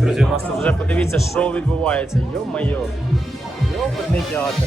Друзі, у нас тут вже подивіться, що відбувається. Йо-майо. Йобаний театр.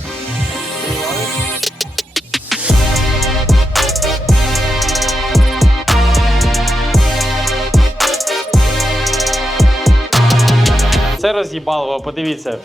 Це роз'їбалово, подивіться.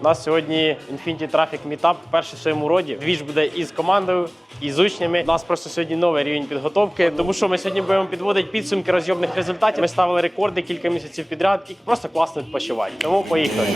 У нас сьогодні Infinity Traffic Meetup, перший в своєму роді. Двіж буде із командою, і з учнями. У нас просто сьогодні новий рівень підготовки, тому що ми сьогодні будемо підводити підсумки розйобних результатів. Ми ставили рекорди кілька місяців підряд і просто класно відпочивати. Тому поїхали.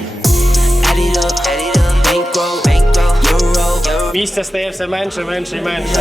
Місця стає все менше, менше і менше.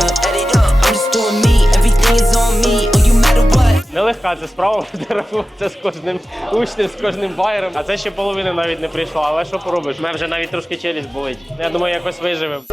Нелегка ця справа буде рахуватися з кожним учнем, з кожним байером. А це ще половина навіть не прийшла. Але що поробиш? У мене вже навіть трошки челюсть болить. Я думаю, якось виживемо.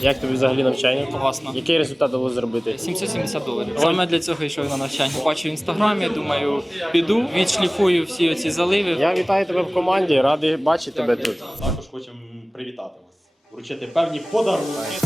Як тобі взагалі навчання? Класно. Який результат вдалося зробити? 770 доларів. Саме для цього йшов на навчання. Бачу в інстаграмі, думаю, піду, відшліфую всі оці заливи. Я вітаю тебе в команді, радий бачити тебе тут. Також хочемо привітати вас, вручити певні подарунки.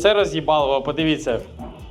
Це роз'їбалово, подивіться.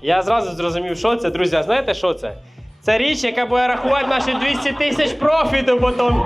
Я зразу зрозумів, що це, друзі. А знаєте, що це? Це річ, яка буде рахувати наші 200 тисяч профіту потім.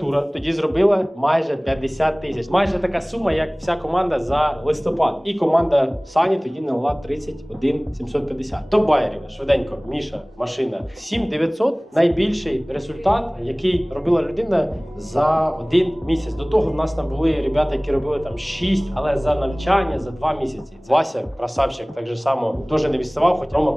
Команда тоді зробила майже 50 тисяч. Майже така сума, як вся команда за листопад. І команда Сані тоді налила 31 750. До Байерів, швиденько, Міша, машина. 7900 найбільший результат, який робила людина за один місяць. До того в нас там були ребята, які робили там 6, але за навчання за 2 місяці. Вася, красавчик, так же само теж не відставав, хоч Рома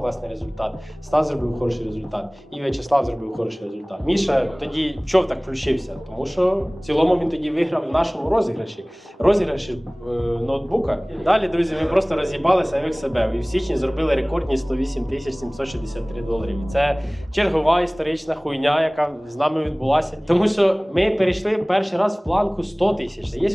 класний результат. Стас зробив хороший результат. І В'ячеслав зробив хороший результат. Міша тоді чов так включився, тому що в цілому він тоді виграв в нашому розіграші. Розіграші е, ноутбука. Далі, друзі, ми просто роз'їбали самих себе. І в січні зробили рекордні 108 тисяч 763 доларів. І це чергова історична хуйня, яка з нами відбулася. Тому що ми перейшли перший раз в планку 100 тисяч. Є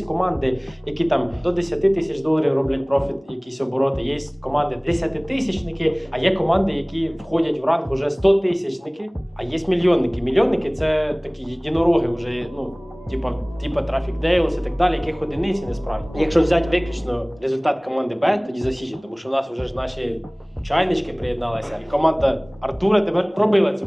команди, які там до 10 тисяч доларів роблять профіт, якісь обороти. Є команди 10 тисячники, а є команди, які входять в ранг уже 100 тисячники, а є мільйонники. Мільйонники це такі єдинороги вже, ну. Типа, типа трафік Дейлс і так далі, яких одиниці не справді. Якщо взяти виключно результат команди Б, тоді засічить, тому що в нас вже ж наші чайнички приєдналися. І команда Артура тепер пробила цю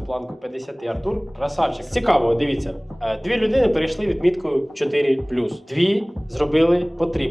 планку 50. Артур красавчик. Цікаво, дивіться. Е, Дві людини перейшли відміткою 4 Дві зробили по 3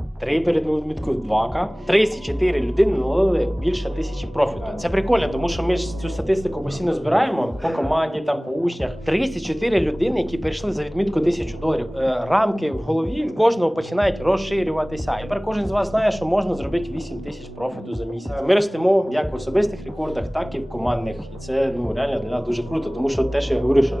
Три перетнули відмітку 2К. 34 людини налили більше тисячі профіту. Це прикольно, тому що ми ж цю статистику постійно збираємо по команді, там по учнях. 34 людини, які перейшли за відмітку 1000 доларів. Е, Рамки в голові в кожного починають розширюватися. Тепер кожен з вас знає, що можна зробити 8 тисяч профіту за місяць. Ми ростемо як в особистих рекордах, так і в командних. І це ну реально для нас дуже круто, тому що те, що я говорю, що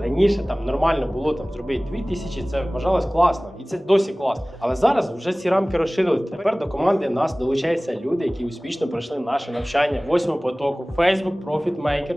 раніше там нормально було там зробити 2 тисячі, це вважалось класно, і це досі класно. Але зараз вже ці рамки розширили. Тепер до команди нас долучаються люди, які успішно пройшли наше навчання восьмого потоку Facebook Profit Maker.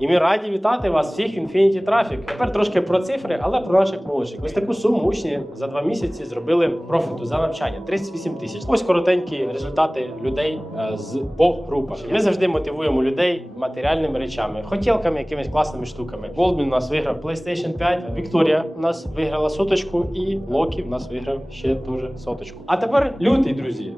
І ми раді вітати вас всіх в Infinity Traffic. Тепер трошки про цифри, але про наших молодших. Ось таку суму учні за два місяці зробили профіту за навчання 38 тисяч. Ось коротенькі результати людей е, з по групах. Ми завжди мотивуємо людей матеріальними речами, хотілками, якимись класними штуками. Голдмін у нас виграв PlayStation 5, Вікторія у нас виграла соточку, і Локі у нас виграв ще теж соточку. А тепер лютий, друзі.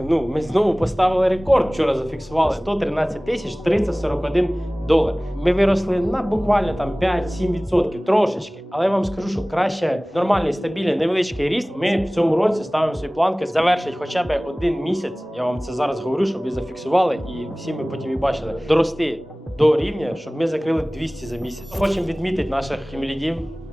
Ну ми знову поставили рекорд. Вчора зафіксували 113 тисяч 341 долар. Ми виросли на буквально там 5-7% трошечки. Але я вам скажу, що краще нормальний, стабільний, невеличкий ріст. Ми в цьому році ставимо свої планки завершить хоча б один місяць. Я вам це зараз говорю, щоб ви зафіксували, і всі ми потім і бачили дорости до рівня, щоб ми закрили 200 за місяць. Хочемо відмітити наших хімлідів,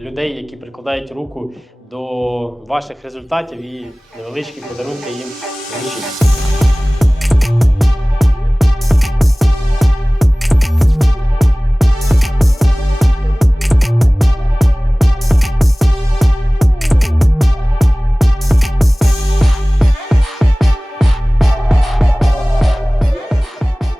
людей, які прикладають руку до ваших результатів і невеличкі подарунки їм вручити.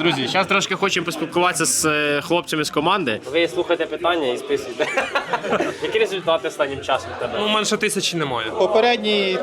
Друзі, зараз трошки хочемо поспілкуватися з е, хлопцями з команди. Ви слухайте питання і списуйте. Які результати останнім часом в тебе? Ну, менше тисячі немає. Попередній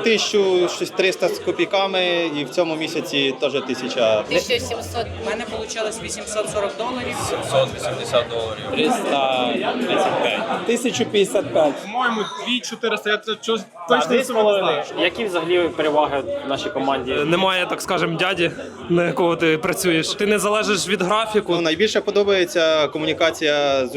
1300 з копійками, і в цьому місяці теж 1000. 1700. У мене вийшло 840 доларів. 780 доларів. 335. 1055. По-моєму, 2400, я це щось точно не знаю. Які взагалі переваги в нашій команді? Немає, так скажемо, дяді, на якого ти працюєш. Ти не залежиш від графіку. Ну, найбільше подобається комунікація з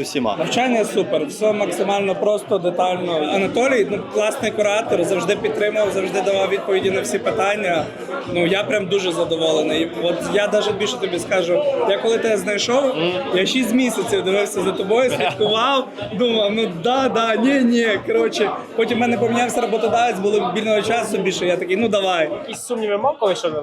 усіма. Навчання супер, все максимально просто, детально. Анатолій, ну класний куратор, завжди підтримував, завжди давав відповіді на всі питання. Ну я прям дуже задоволений. От я навіть більше тобі скажу, я коли тебе знайшов, я 6 місяців дивився за тобою, слідкував, думав, ну да, да, ні, ні. Коротше, потім в мене помінявся роботодавець, було вільного часу більше. Я такий, ну давай. Якісь сумніви мав, коли йшов на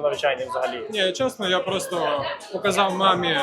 навчання взагалі? Ні, чесно, я просто показав мамі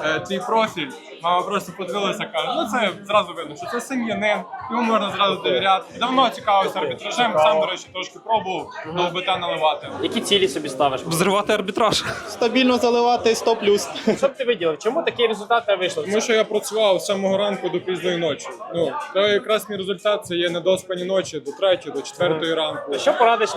е, твій профіль. Мама просто подивилася, каже, ну це зразу видно, що це сім'янин, йому можна зразу довіряти. Давно цікавився арбітражем, сам, до речі, трошки пробував до ОБТ наливати. Які цілі собі ставиш? Взривати арбітраж. Стабільно заливати 100 плюс. Що б ти виділив? Чому такі результати вийшли? Тому що я працював з самого ранку до пізної ночі. Ну, то якраз мій результат це є недоспані ночі до третьої, до четвертої ранку. Що порадиш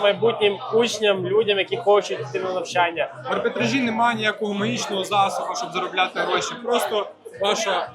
майбутнім учням, людям, які хочуть йти на навчання? В арбітражі немає ніякого магічного засобу, щоб заробляти гроші. Просто ваша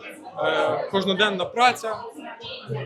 е, кожноденна праця.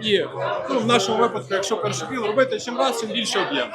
І ну, в нашому випадку, якщо перший піл робити чим раз, чим більше об'єм.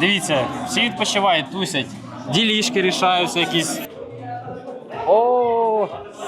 Дивіться, всі відпочивають, тусять. Ділішки рішаються якісь.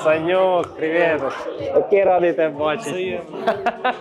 Саньок, привіт. Такий радий тебе бачити.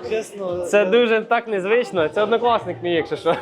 Чесно, Це дуже так незвично. Це однокласник мій, якщо що.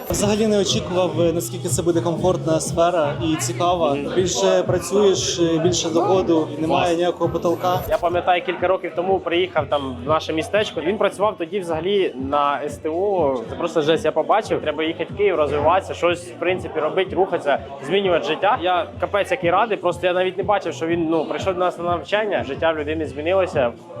взагалі не очікував, е, наскільки це буде комфортна сфера і цікава. Більше працюєш, е, більше доходу, немає ніякого потолка. Я пам'ятаю, кілька років тому приїхав там в наше містечко. Він працював тоді взагалі на СТО. Це просто жесть. Я побачив. Треба їхати в Київ, розвиватися, щось в принципі робити, рухатися, змінювати життя. Я капець який радий. Просто я навіть не бачив, що він ну прийшов до нас на навчання. Життя в людини змінилося в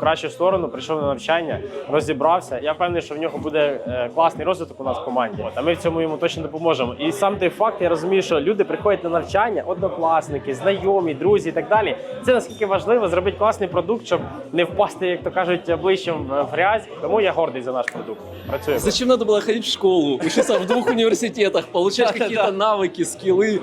кращу сторону. Прийшов на навчання, розібрався. Я впевнений, що в нього буде е, класний розвиток у нас в команді. От, а ми в цьому йому точно допоможемо. І сам той факт, я розумію, що люди приходять на навчання, однокласники, знайомі, друзі і так далі. Це наскільки важливо зробити класний продукт, щоб не впасти, як то кажуть, обличчям в грязь. Тому я гордий за наш продукт. Працюємо. Зачем надо было ходить в школу, учиться в двух университетах, получать какие-то навыки, скиллы?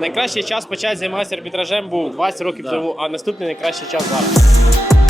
Найкращий час почати займатися арбітражем був 20 років тому, а наступний найкращий час зараз.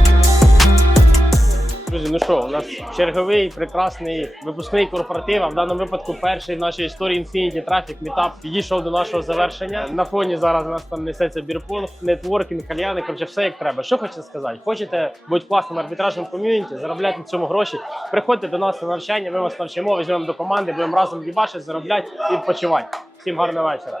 Що, у нас черговий прекрасний випускний корпоратив. А в даному випадку перший в нашій історії Infinity Traffic Meetup підійшов до нашого завершення. На фоні зараз у нас там несеться бірпонг, нетворкінг, кальяни, коротше, все як треба. Що хочете сказати? Хочете бути класним арбітражним ком'юніті, заробляти на цьому гроші. Приходьте до нас на навчання, ми вас навчимо, візьмемо до команди, будемо разом дібашити, заробляти і відпочивати. Всім гарного вечора.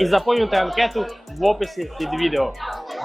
І заповнюйте анкету в описі під відео.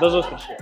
До зустрічі!